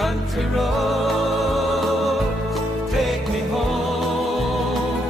country roads. Take me home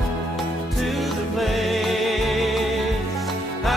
to the place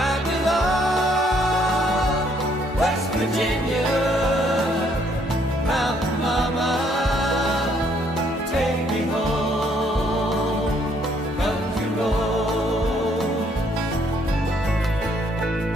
I belong, West Virginia, Mountain Mama, take me home, country road.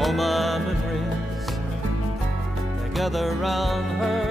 All my memories they her,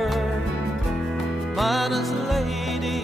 miner's lady,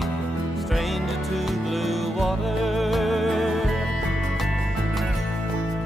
stranger to blue water.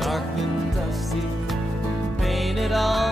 Dark and dusty, painted on.